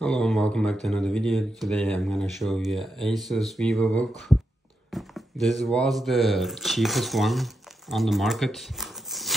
Hello and welcome back to another video. Today I'm gonna show you Asus VivoBook. This was the cheapest one on the market.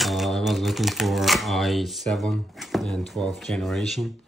Uh, I was looking for i7 and 12th generation.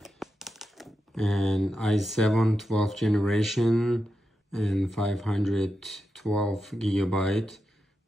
And i7 12th generation and 512 gigabyte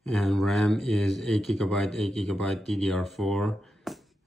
and RAM is 8 gigabyte, 8 gigabyte DDR4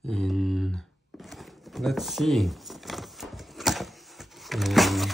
and let's see and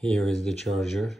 here is the charger.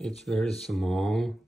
It's very small.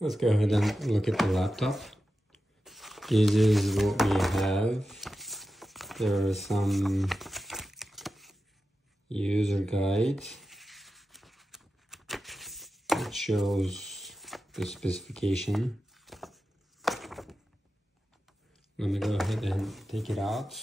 Let's go ahead and look at the laptop. This is what we have. There are some user guide it shows the specification. Let me go ahead and take it out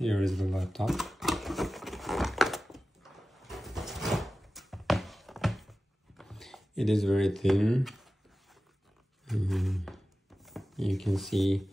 Here is the laptop. It is very thin. Um, you can see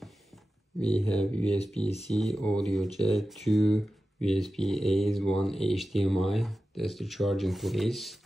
we have USB-C, audio jack, two USB-A's, one HDMI. That's the charging place.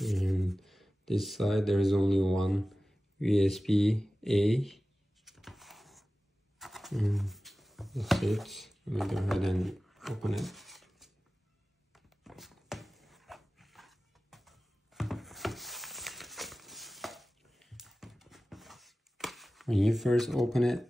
And this side there is only one USB-A Mm, that's it. Let me go ahead and open it. When you first open it,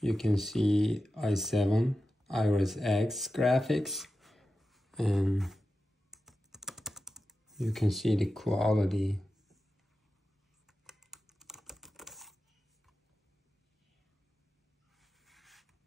you can see i7 Iris X graphics and you can see the quality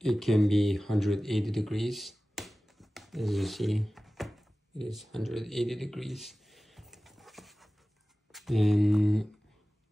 it can be 180 degrees. As you see it is 180 degrees. And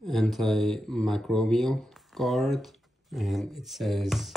antimicrobial guard and it says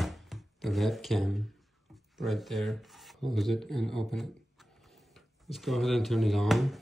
the webcam right there. Close it and open it. Let's go ahead and turn it on.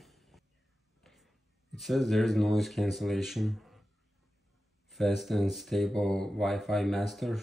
It says there is noise cancellation. Fast and stable Wi-Fi master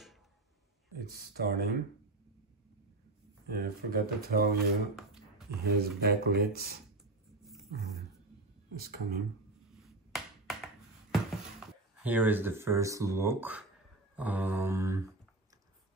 it's starting. And I forgot to tell you it has backlit. Mm, it's coming. Here is the first look. Um,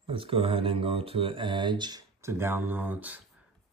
let's go ahead and go to Edge to download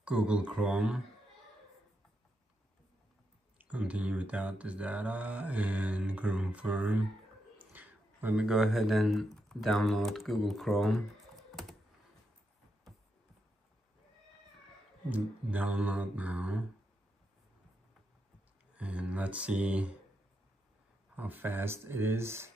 Google Chrome. Continue without this data and confirm let me go ahead and download Google Chrome. Download now. And let's see how fast it is.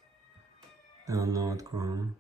Download Chrome.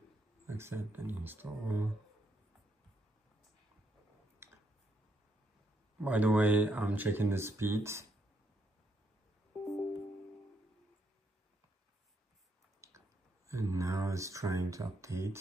Accept and install. By the way I'm checking the speed and now it's trying to update.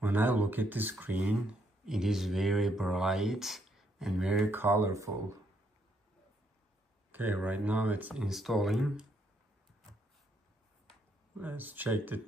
When I look at the screen it is very bright and very colorful. Okay right now it's installing. Let's check the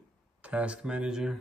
task manager.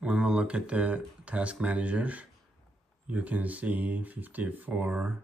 When we look at the task manager you can see 54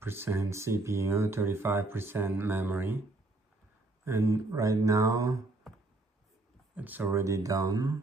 percent CPU 35 percent memory. And right now it's already done.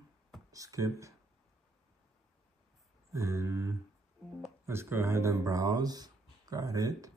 Skip. And let's go ahead and browse. Got it.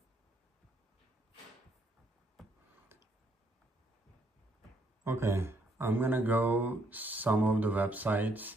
Okay I'm gonna go some of the websites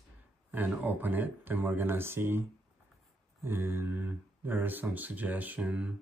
and open it then we're gonna see. And there are some suggestion.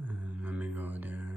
And let me go there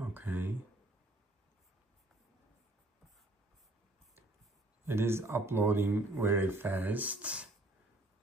okay. It is uploading very fast.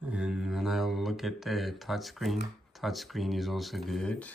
And when I look at the touchscreen touchscreen is also good.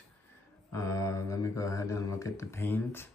Uh, let me go ahead and look at the paint.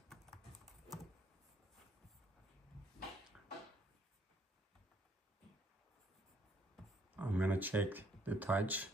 I'm gonna gonna check the touch.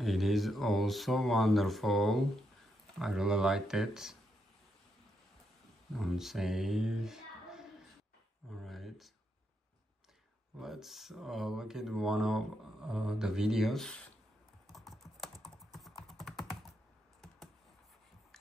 It is also wonderful I really liked it. Don't save. All right let's uh, look at one of uh, the videos.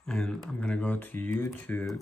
And I'm gonna go to YouTube.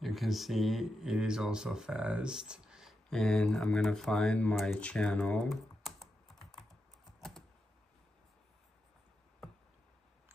You can see it is also fast. And I'm gonna find my channel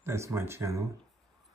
that's my channel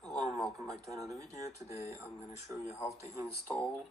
hello and welcome back to another video today I'm gonna show you how to install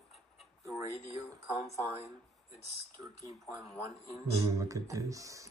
the radio confine it's 13.1 inch look at this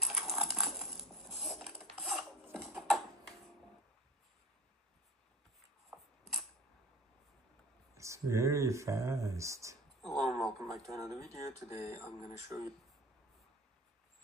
It's very fast. Hello and welcome back to another video. Today I'm going to show you.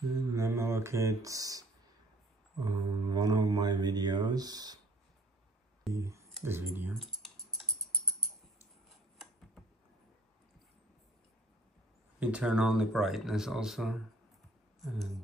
Hmm, me look at um, one of my videos. This video. You turn on the brightness also. And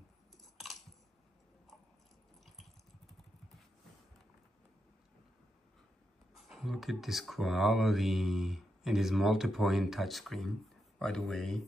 Look at this quality. It is multi-point touchscreen, by the way.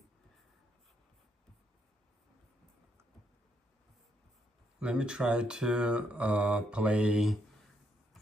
Let me try to uh, play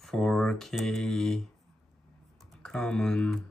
4K common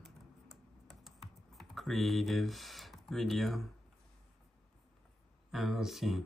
creative video and we'll see.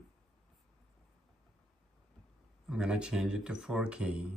I'm gonna change it to 4K.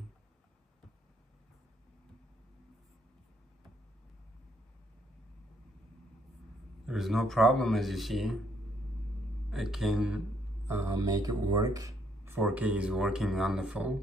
there is no problem as you see I can uh, make it work 4k is working wonderful.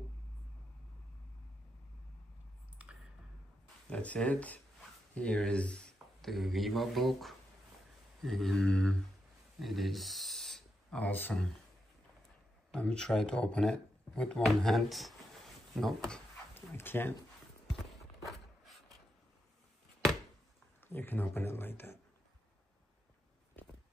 That's it. Here is the VivoBook and it is awesome. Let me try to open it with one hand. Nope I can't. You can open it like that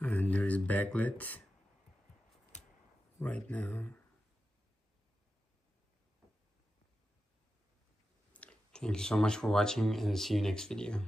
and there is backlit right now. Thank you so much for watching and see you next video